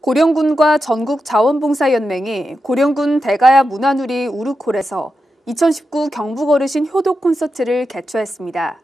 고령군과 전국 자원봉사연맹이 고령군 대가야 문화누리 우르콜에서 2019 경북 어르신 효도 콘서트를 개최했습니다.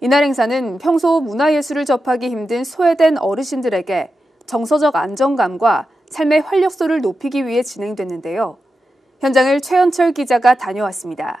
이날 행사는 평소 문화예술을 접하기 힘든 소외된 어르신들에게 정서적 안정감과 삶의 활력소를 높이기 위해 진행됐는데요. 현장을 최현철 기자가 다녀왔습니다.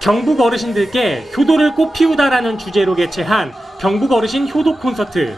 경북 어르신들께 효도를 꽃피우다라는 주제로 개최한 경북 어르신 효도 콘서트.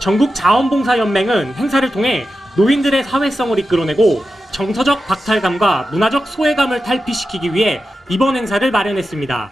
전국 자원봉사연맹은 행사를 통해 노인들의 사회성을 이끌어내고 정서적 박탈감과 문화적 소외감을 탈피시키기 위해 이번 행사를 마련했습니다.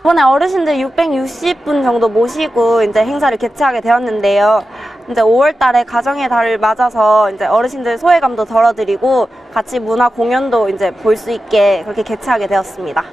이번에 어르신들 660분 정도 모시고 이제 행사를 개최하게 되었는데요. 이제 5월 달에 가정의 달을 맞아서 이제 어르신들 소외감도 덜어드리고 같이 문화 공연도 이제 볼 수 있게 그렇게 개최하게 되었습니다.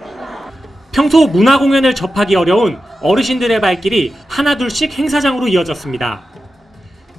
평소 문화 공연을 접하기 어려운 어르신들의 발길이 하나둘씩 행사장으로 이어졌습니다.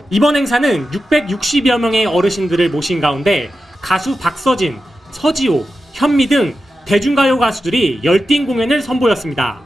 이번 행사는 660여 명의 어르신들을 모신 가운데 가수 박서진, 서지호, 현미 등 대중가요 가수들이 열띤 공연을 선보였습니다.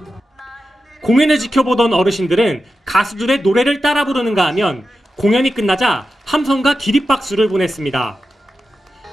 공연을 지켜보던 어르신들은 가수들의 노래를 따라 부르는가 하면 공연이 끝나자 함성과 기립박수를 보냈습니다.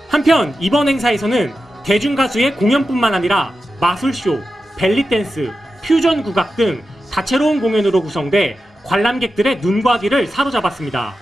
한편 이번 행사에서는 대중가수의 공연뿐만 아니라 마술쇼, 벨리댄스, 퓨전 국악 등 다채로운 공연으로 구성돼 관람객들의 눈과 귀를 사로잡았습니다.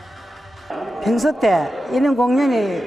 평소 때 이런 공연이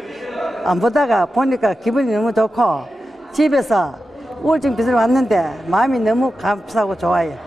안 보다가 보니까 기분이 너무 좋고 집에서 우울증 빚을 왔는데 마음이 너무 감사하고 좋아요.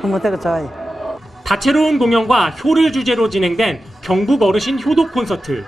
흐뭇하고 좋아요. 다채로운 공연과 효를 주제로 진행된 경북 어르신 효도 콘서트.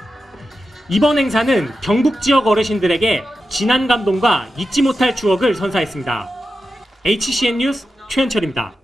이번 행사는 경북 지역 어르신들에게 진한 감동과 잊지 못할 추억을 선사했습니다. HCN 뉴스 최현철입니다.